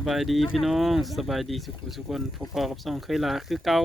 สบายดีพี่น้องสบายดีสุขุสุคนพอๆกับสองเคยลาคือเก่า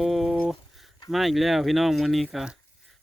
มาอีกแล้วพี่น้องวันนี้ก็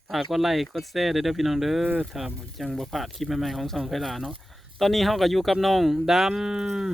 ฝากกดไลค์กดแชร์เด้อเด้อพี่น้องเด้อถ้าจังบ่พลาดคลิปใหม่ๆของสองเคยลาเนาะตอนนี้เฮาก็อยู่กับน้องด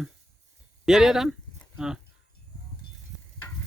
ำเดี๋ยวเดี๋ยวดำอ่า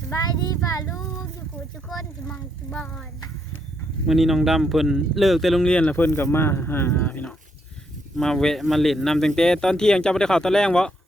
สบายดีป่าลูกอยู่กูทุกคนสมองสบอนวันนี้น้องดำเพิ่นเลิกแต่โรงเรียนแล้วเพิ่นก็มาหาพี่น้องมาแวะมาเล่นนำตั้งแต่ตอนเที่ยงเจ้าบ่ได้เข้าตอนแรกบ่บ่ได้ข่าวเอ่อ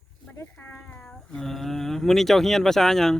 มื้อนี้เจ้าเรียนภาษาหยัง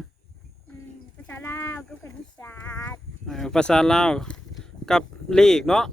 อืมภาษาลาวกับคณิตศาสตร์เอ่อภาษาลาวกับเลขเนาะ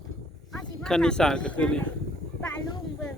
อ้อสิมาคณิตศาสตร์ก็คือนี่ป่าลุงเบิ่ง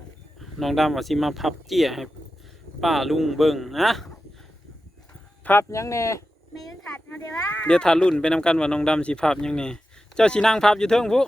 น้องดำว่าสิมาพับเจี้ยให้ป้าลุงเบิ่งนะพับหยังแน่ไม่ยุนถัดเขาเดียวว่าเดี๋ยวถ้ารุ่นไปนำกันว่าน้องดำสิพับหยังแน่เจ้าสินั่งพับอยู่เทิงพุ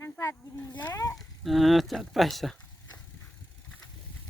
นางพัดยินดีแล้วอ่าจัดไปซะ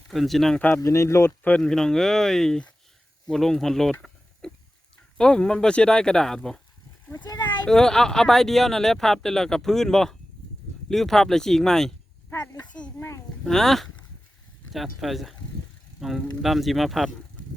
เพิ่นสินั่งพับอยู่ในรถเพิ่นพี่น้องเอ้ย บ่ลงหอดรถโอ้มันบ่เสียดายกระดาษบ่บ่ใช่ไรเออเอาเอาใบเดียวนั่นแหละพับแต่ละกับพื้นบ่หรือพับแล้วฉีกใหม่ผัดหรือสีใหม่ฮะจัดไปซะน้องดำสิมาพับ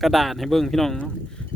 กระดาษให้เบิ่งพี่น้องเนาะ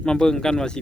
มาเบิ่งกันว่าสิ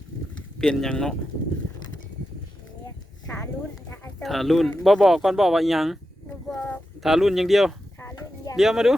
เป็นหยังเนาะเนี่ยขารุ่นขาโจถ้ารุ่นบ่บอกก่อนบอกว่าอิหยังบ่บอกถ้ารุ่นอย่างเดียว ขารุ่นใหญ่ เดียวมาดู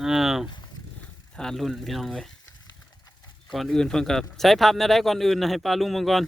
อ้าว ถ้ารุ่นพี่น้องเลยก่อนอื่นเพิ่นกับใช้พับในได้ก่อนอื่นนะให้ป้าลุงเบิ่งก่อน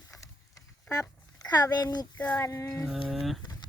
พับเข้าเวนิกก่อนเออ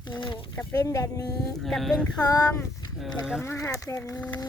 นี่ก็เป็นแบบนี้อ่าก็เป็นคอมเอแล้วอก็มาหาแบบนี้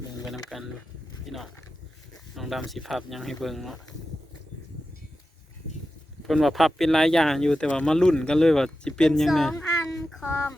เบิ่งไปนำกันดูพี่น้องน้องดำสิพับหยังให้เบิ่งเนาะเพิ่นว่าพับเป็นหลายอย่างอยู่แต่ว่ามารุ่นกันเลยว่าสิเป็นหยังสไงองอันคอม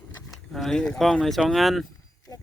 ไอ้คล้องในอยสองอัน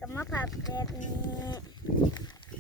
แล้วก็มาผับแบบนี้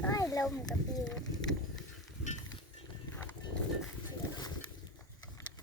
เอ้ลมกับปิว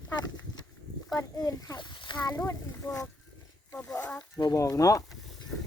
ผับก่อนอื่นให้ทารุ่นบวกบวกบวกบ่บอกเนาะ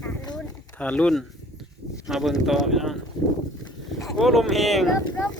ทารุ่นถารุ่น มาเบิ่งต่อพี่น้องโอ้ลมแหงลบ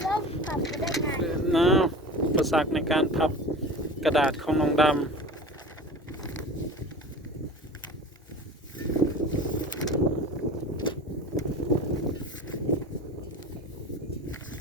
กับก็ได้ไงน้าอุปสรรคในการพับกระดาษของน้องด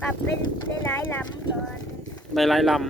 ผับเป็น ได้หลายลำก่อนำได้หลายลำ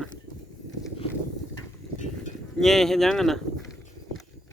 แง่เห็นยังอะนะ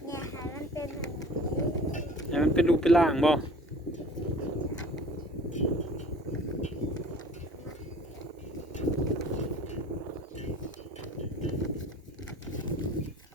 เนี่ยให้มันเป็นอันนี้ให้มันเป็นรูปเป็นร่างบ่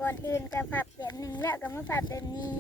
ก่อนอื่นก็ผับแบบหนึ่งแล้วก็มาผับแบบนี้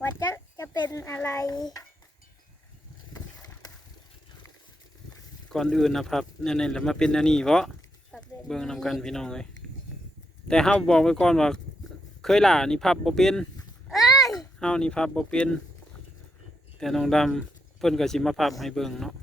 ว่าจะจะเป็นอะไร ก่อนอื่นนะพับเนี่ยนี่แหละมาเป็นอันนี้เพราะผับแบบเบิ่งนำกันพี่น้องเลยแต่เฮาบอกไว้ก่อนว่า เคยล่านี่พับบ่เป็นเอ้ยเฮานี่พับบ่เป็นแต่น้องดำเพิ่นก็สิมาพับให้เบิ่งเนาะ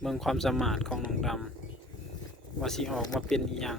เบิ่งความสามารถของน้องดำว่าสิออกมาเป็นอีหยัง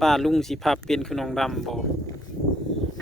ป้าลุงสิพับเป็นคือน้องดำบ่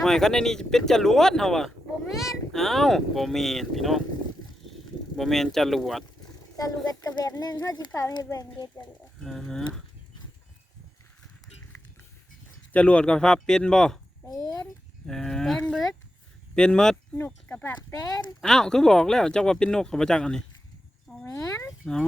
ไม่คันในนี้เป็นจรวดเฮาว่ะบุแม่นอ้าวบ่แม่นพี่น้อง บ่แม่นจรวดจะรูดกับแบบหนึ่งเขาจะเผาให้เบิ่งเดียวจะรู้อ่าฮะจรวดก็พับเป็นบ่เป็นเออเป็นบึดเป็นหมดหนุกกับแบบเป็นอ้าวคือบอกแล้วเจ้าว่าเป็นนกกับบ่จักอันนี้บุแม่นเอ้า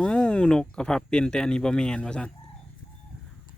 นกกับพับเป็นแต่อันนี้บ่แม่นว่าซั่น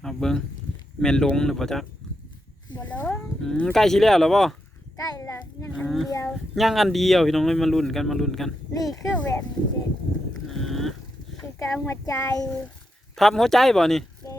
เอาเบิ่งแม่นลงหรือบ่จักบ่ลงอืมใกล้สิแล้วเหรอบ่ ใกล้ละยังอันเดียวยังอันเดียวพี่น้องเอ้ยมาลุ้นกันมาลุ้นกันนี่คือแหวนเจ็ดอ่าคือการหัวใจพับหัวใจบ่นี่เด้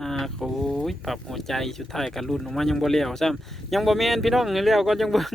อ่าโอ้ยพับหัวใจสุดท้ายก็ลุ้นออกมายังบ่แล้วซ้ำยังบ่แม่นพี่น้องให้แล้วก็ยังเบิ่ง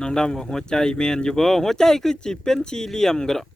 น้องดำบอกหัวใจแม่นอยู่บ่หัวใจคือสิเป็นสี่เหลี่ยมก็ดอก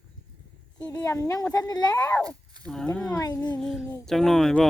สี่เหลี่ยมยังบ่ทันได้แล้ว อ๋อจังหน่อยนี่นี่นี่จังหน่อยบ่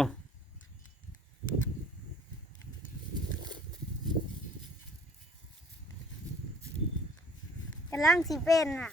กำลังสิเป็นอะ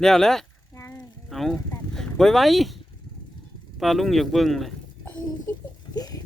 แล้วแหละยังเอาตัดเป็นไว้ไว้ป้าลุงอยากเบิ่งเลย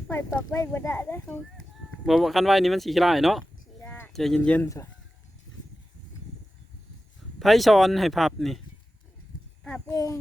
ปล่อยปรับไว้บ่ได้แล้วบอกว่าคันไว้นี่มันสิขี้ร้ายเนาะสิได้ใจเย็นๆซะไผสอนให้พับนี่ผับเอง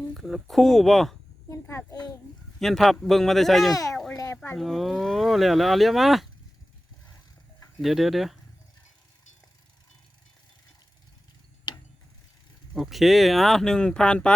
คู่บ่เงินผับเองเงี้ยพับเบิ่งมาแต่ใส่อยู่ แล้วแล้วปลาลูโอ้กแล้วแล้วเอาเรียกมา เดี๋ยวเดี๋ยวเดี๋ยว โอเคเอาหนึ่งผ่านไป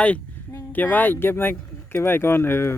หนึ่งเก็บไว้เก็บไว้เก็บไว้ก่อนเออ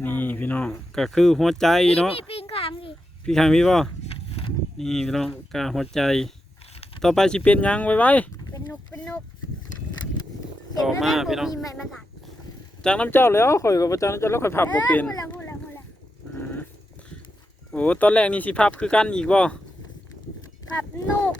หงนี่พี่น้องก็คือหัวใจเนาะนี่ปีนขามดิพี่ข้างพี่บ่นี่พี่น้องกาหัวใจ ต่อไปสิเป็นหยังไว้ไว้ เป็นนกเป็นนกต่อมาพี่น้องมีไม้บรรทัดจากน้ำเจ้าแล้วข่อยกับจากน้ำเจ้าแล้วข่อยพับบ่เป็นพูดแล้วพูดแล้วพูดแล้วอืมโอ้ตอนแรกนี่สิพับคือกันอีกบ่ขับนก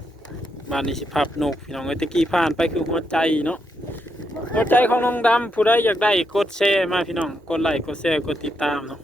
มานี่สิพับนกพี่น้องเอ้ยตะกี้ผ่านไปคือหัวใจเนาะบ่เคหัวยใจของน้องดำผู้ใดอยากได้กดแชร์มาพี่น้องกดไลค์กดแชร์กดติดตามเนาะ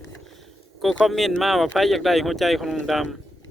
กดคอมเมนต์มาว่าใครอยากได้หัวใจของน้องด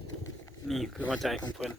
ำนี่คือหัวใจของเพิ่น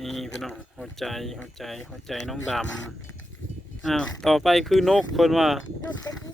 นี่พี่น้องหัวใจหัวใจหัวใจน้องดำอ้าวต่อไปคือนกเพิ่นว่านกตะกี้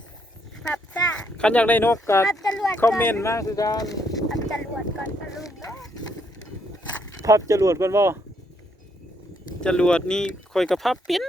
ขับจ้าคันอยากได้นกก็ขับจรวดคอมเมนต์มาคือการขับจรวดก่อนตะลุงเนาะ พับจรวดเพิ่นบ่จรวดนี่ค่อยก็พับเป็น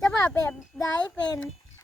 จะว่าแบบได้เป็น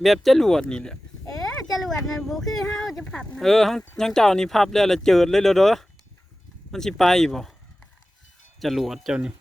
แบบจรวดนี่แหละเออจรวดนั่นบ่คือเฮาจะผับนะเออทั้งยังเจ้านี่พับแล้วละเจิดเลยเด้อเด้อมันสิไปบ่จรวดเจ้านี่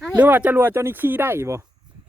เฮาหรือว่าจรวดเจ้านี่ขี่ได้บ่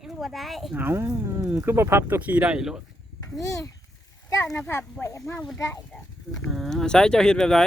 ยังบ่ได้ เอ้าคือบ่พับตัวขี่ได้โลดนี่ เจ้าน่ะผับบ่เฮาบ่ได้ก็อ่าใช้เจ้าเฮ็ดแบบไหน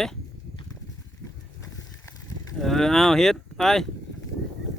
เออเอาเฮ็ดไป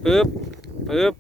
ปึ๊บปึ๊บ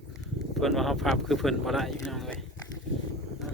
เพิ่นว่าเฮาพับคือเพิ่นบ่ได้พี่น้องเอ้ย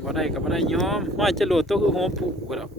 บ่ได้ก็บ่ได้ยอมว่าจรวดตัวคือหัวปุกดอก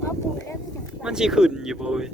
เอาปูแล้วมันจะมันสิขึ้นอยู่บ่เว้ย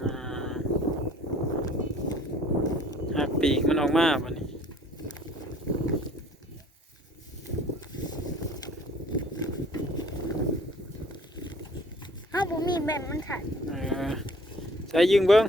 อ่าหักปีกมันออกมาบัดนี้ เฮาบ่มีแบบมันถัด เออใช้ ยิงเบิ้ง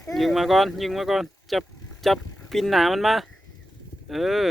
คือยิงมาก่อนยิงมาก่อนจับจับปินหนามันมา เออ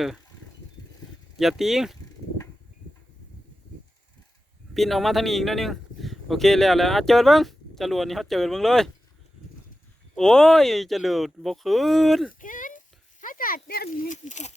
อย่าตีงปินออกมาทางนี้อีกหนิดนึง โอเคแล้วแล้วอะเจิดเบิ้งจรวดนี่เขาเจิดเบิ้งเลย โอ้ยจรวดบกคืนถ้าจัดเดี๋ยวนี้สิจัด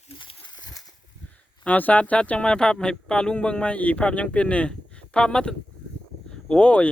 เอาซัดชัดจังมาภาพให้ปลาลุงเบิ้งมาอีกภาพยังเป็นเนี่ยภาพมาตโอ้ย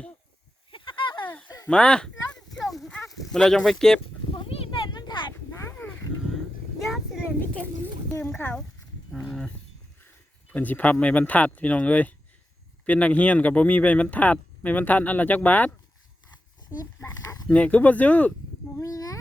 มาล้มส่งอะเมื่อไรจังไปเก็บบ่มีแบบมันถัดนะยอดสิเลยที่เก็บมันยืมเขาอ่าเพิ่นสิพับไม่บรรทัดพี่น้องเอ้ยเป็นนักเรียนกับบ่มีใบบรรทัดไม่บรรทัดอันละจักบาท10บาทเนี่ยคือบ่ซื้อบ่มีเงิน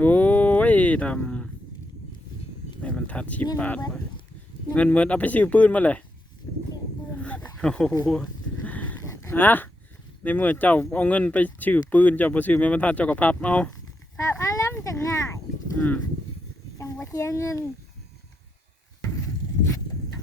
โอ้ยดำไม่บรรทัดสิบบาทเงินเบิดเงินเหมือนเอาไปซื้อปืนมาเลย ซื้อปืนแบบโอ้โหอะ ในเมื่อเจ้าเอาเงินไปซื้อปืนเจ้าบ่ซื้อไม่บรรทัดเจ้าก็พับเอาผับอันแล้วมันจะง่ายอืมจังบ่เสียเงิน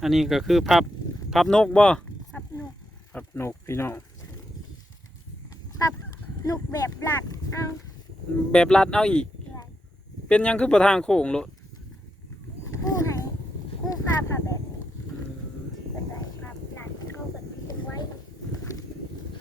อันนี้ก็คือพับพับนกบ่ผับนกพับนกพี่น้องผับนกแบบหลักเอาแบบรัดเอาอีกหลักเป็นหยังคือประทางโค้งโลดคู่ให้คู่พาผับแบบนี้ อืม เป็นไรผับหลักเข้าแบบนี้ไว้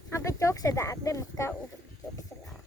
เอา ไปจกสะดากได้มาเก่าจกสะดาก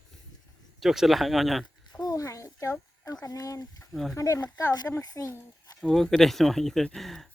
จกสลากเอาหยังคู่ให้จกเอาคะแนนเออเขาได้มาเก่าก็มาสี่โอ้ก็ได้หน่อยเลย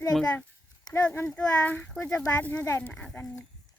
เลยก็เลิกนำตัวคู่จะบัสเขาได้มากัน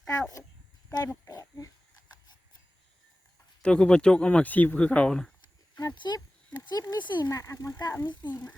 เก่าได้มาแปดนะตัวคือประจกเอามักซีคือเขานะมาชิปมาชิปมีสี่หมามาเก่ามีสี่หมา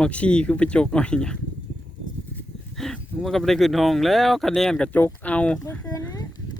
มักซีคือประจกเอาอย่างเงี้ยมันก็บ่ได้ขึ้นห้องแล้วคะแนนกระจกเอาบุคืน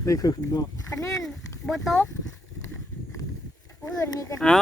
ได้ขึ้นบ่คะแนนโบตกผู้อื่นนี่ก็เอา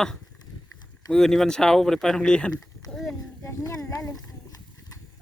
มื้ออื่นนี่วันเช้าร์บ่ได้ไปโรงเรียนผู้อื่นก็เฮียนแล้วเลยสิ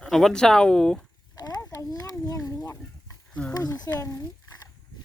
เอาวันเช้าร์เออก็เฮียนเฮียนเฮียนอ่าผู้ชีเชง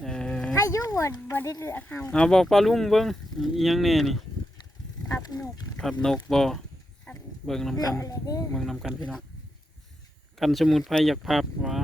เออให้อยุ่บดบได้เหลือเขาเอาบอกปลาลุงเบิ่งอีหยังแน่นี่ขับหนุกพับนกบ่ขับเบิ่งนํเหลืกัอนอะไรเด้อเบิ่งนํกันพี่น้องกันสมุนไพรอยากพับว่า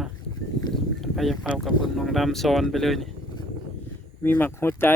กันไผอยากพับกับเบิ่งน้องดำสอนไปเลยนี่ มีหมักหัวใจ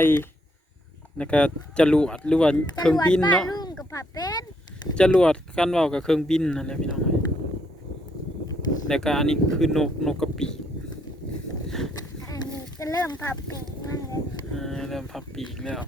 แล้วก็จรวดหรือว่าเครื่องบินตำวจป้เนาะลุงกับผับเป็นจรวดกันเว่ากับเครื่องบินนั่นแหละพี่น้องเอ้ยแล้วก็อันนี้คือนกนกกระปีกอันนี้จะเริ่มผับปีกมันเลยอ่าเริ่มพับปีกแล้ว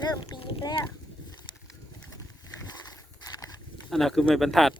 เริ่มปีกแล้วอันนั้นคือไม่บรรทัด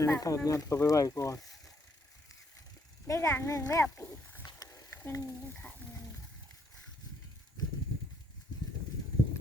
ให้มันถอดยัดเข้าไปไว้ก่อนได้กลางหนึ่งแล้วปีกยังยังขาดหนึ่ง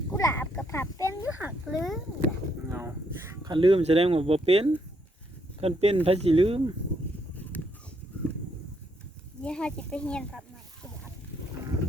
กุหลาบกับผับเป็นอยุหักลืมเอาคันลืมแสดงว่าบ่เป็นคันเป็นไผสิลืมเดี๋ยวเขาจะไปเฮียนผับใหม่กุหลาบ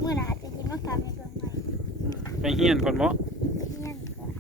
เมื่อหนาจะกินมะขามในเบื้องใหม่ไปเฮียนก่อนบ่ไปเฮียนก่อน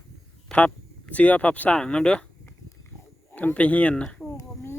พับเสื้อพับสร้างนํเด้อ กันไปเฮียนนะครูบ่มี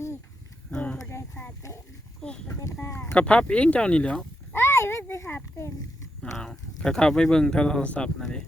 ครูอ่าบ่ได้พาเป็นครูบ่ได้พาก็พับเองเจ้านี่แหล้วเอ้ยไม่ได้พาเป็นอ้าวก็เข้าไปเบิ่งโทรศัพท์นั่นดิ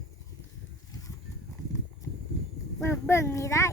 เบิ่งเบิ่งนี่ได้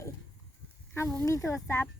ถ้าบ่มีโทรศัพท์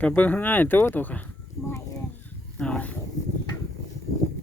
ก็เบิ่งข้างง่ายโตตัวค่ะบ่ให้เอิ้นอ้าว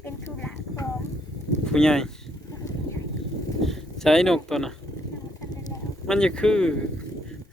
เป็นธุระของผู้ใหญ่ผู้ใหญ่ใช้นกตัวน่ะยังบ่ทันได้แล้วมันจะคือ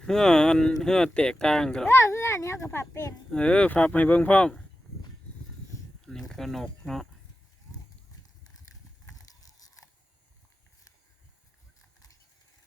เหืออันเหือแตกกลางกันเออเพื่อนนี่เขาก็พาเป็นเออพับให้เบิ่งพร้อมอันนี้คือนกเนาะ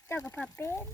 เจ้าก็พาเป็น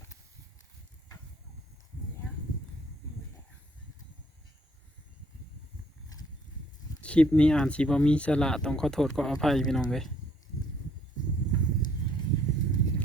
เดี๋ยวคลิปนี้อ่านสิบ่มีสาระต้องขอโทษขออภัยพี่น้องเลย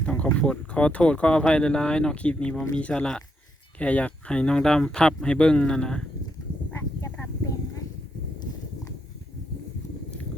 ต้องขอโทษขอโทษขออภัยหลายๆเนาะคลิปนี้บ่มีสาระแค่อยากให้น้องดำพับให้เบิ่งนั่นนะว่าจะพาเป็นนะ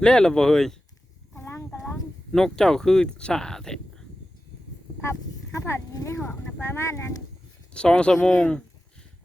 แล้วล่ะบ่เฮ้ยกำลังกำลังนกเจ้าคือสาแท้พับถ้าผัดอยู่ในห้องนะประมาณนั้นสองชั่วโมง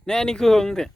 แน่นี่คือเฮิงแต่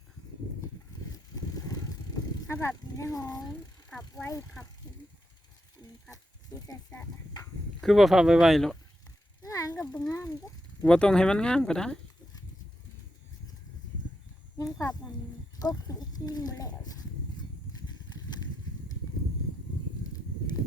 ถ้าผัดอยู่ในห้องผับไว้ผับอืมผับซีซ่าซ่าคือบ่พับไว้ๆหรอกงานกับงามจ้ะบ่ต้องให้มันงามก็ได้ ยังผับมันก็ปีกินหมดแล้ว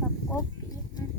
ผับก็ปีมัน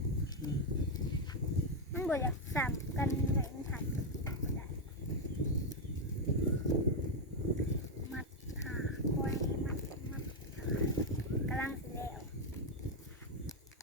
มันบ่อยากซ้ำกันเลยมันผัดกับปีบ่ได้มัดขาไว้มัดมัดขากำลังสิแล้ว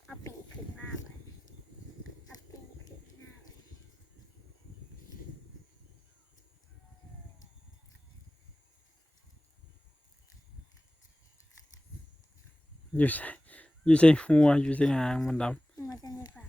เอาปีกขึ้นมาไปเอาปีกขึ้นหน้าไป อยู่ใส่อยู่ใส่หัวอยู่ใส่หางมันดำมันจะมีผัก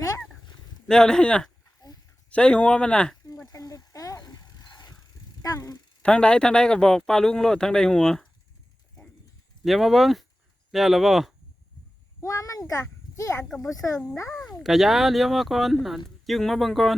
แล้วแล้วได้นะใส่หัวมันน่ะมันจะได้เต้นต้องทางใดทางใดก็บอกป้าลุงโลดทางใดหัว เดี๋ยวมาเบิ่งแล้วล่ะบ่หัวมันก็เกี่ยกับบุเซิงได้กะยาเลี้ยวมาก่อนน่ะจึงมาเบิ่งก่อน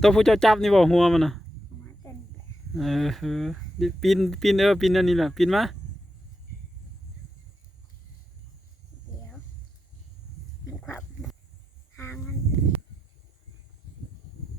ตัวผู้เจ้าจับนี่บ่หัวมันน่ะหัวเป็นแบบเออเออ ปีนปีนเออปีนอันนี้แหละปีนมา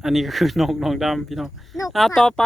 อันนี้ก็คือนกนกดำพี่น้องนกอะต่อไป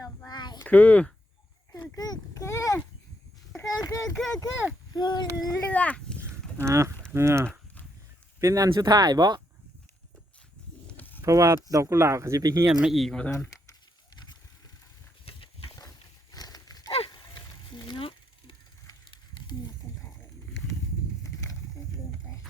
ต่อไปคือคือคือคือคือคือคืองูเรืออะเนื้อเป็นอันสุดท้ายบ่เพราะว่าดอกกุหลาบเขาจะไปเฮี้ยนไม่อีกว่าท่าน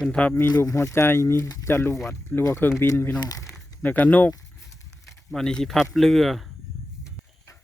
เป็นภาพมีรูปหัวใจมีจรวดหรือว่าเครื่องบินพี่น้องแล้วก็นกวันนี้สิพับเรือ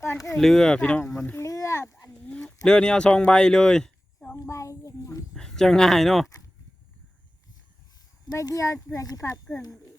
ก่อนอื่นเรือพี่น้องมันเรืออันนี้เรือนี้เอาสองใบเลยสองใบอย่างเงี้ยจะง่ายเนาะ ใบเดียวเผื่อสิผักเกลืองอีก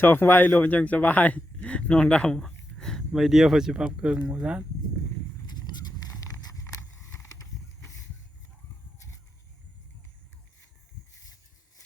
สองใบรวมจังสบาย น้องดำใบเดียวพอสิพับเครื่องหมดแล้ว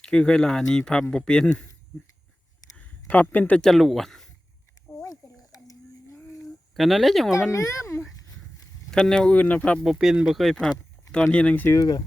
คือเคยลานี่พับบ่เป็นพับเป็นแต่จรวดโอ้ยจะเหลือกันนี้กันนั่นแหละจังว่าจะมันลืมคันแนวอื่นนะพับบ่เป็นบ่เคยพับ ตอนเรียนหนังสือก็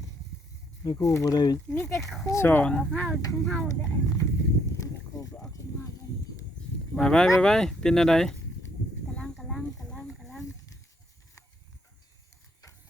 ไม่ครู่บ่ได้ มีแต่คู่สบออนกเฮาทุ่งเฮาได้มีแต่คู่บอกขึ้นมาเลยบายบายบายบายเป็นอะไรกำลังกำลังกำลังกำลัง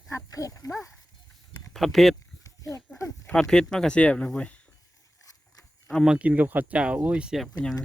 ผับเผ็ดบ่ผัดเผ็ดเผ็ดบ่ ผัดเผ็ดมันก็แซ่บเลยเว้ย เอามากินกับข้าวเจ้าโอ้ยแซ่บก็ยัง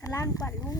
ระล่างกว่าลุง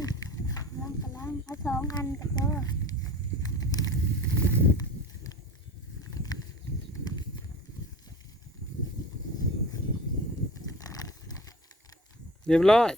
ล่างกระล่างเอาสองอันกับเจอ เรียบร้อย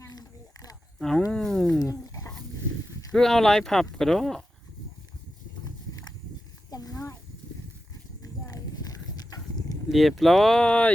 ยังเรียบร้อยเอายังมีขางคือเอาลายพับก็ได้จำน้อยจำใหญ่เรียบร้อย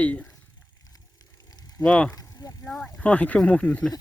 ว่าเรียบร้อยห้อยคือหมุนเลย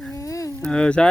อืมเออใช่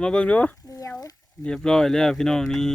มาเบิ่งดูเดียวเรียบร้อยแล้วพี่น้องนี่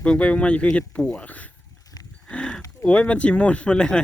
เบิ่งไปเบิ่งมาอยู่คือเห็ดปวกโอ้ยมันสิหมุนมันเลยไหน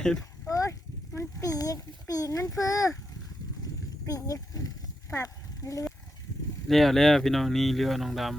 โอ้ยมันปีก ปีกมันคือปีกแบบเลือดแล้วแล้วพี่น้องนี่เรือน้องดำ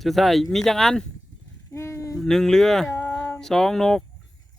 ชุดใส่มีจังอันหนึ่งหนึ่งเรือสองสองนก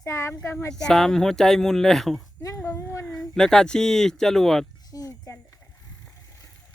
สามกำหัวใจสามหัวใจหมุนแล้ว ยังบ่มุนแล้วก็ชีจรวดขี่จะ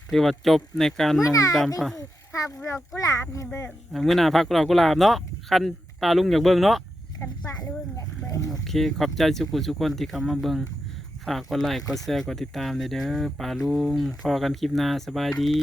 ถือว่าจบในการน้องดำพาพาพาดอกกุหลาบให้เบิ่งเมื่อหน้าพักเรากุหลาบเนาะคันปลาลุงอยากเบิ่งเนาะกันปะลุงอยากเบิ่ง โอเค ขอบใจสุขุทุกคนที่เข้ามาเบิ่งฝากกดไลค์กดแชร์กดติดตามเด้อเด้อป่าลุงพอกันคลิปหน้าสบายดี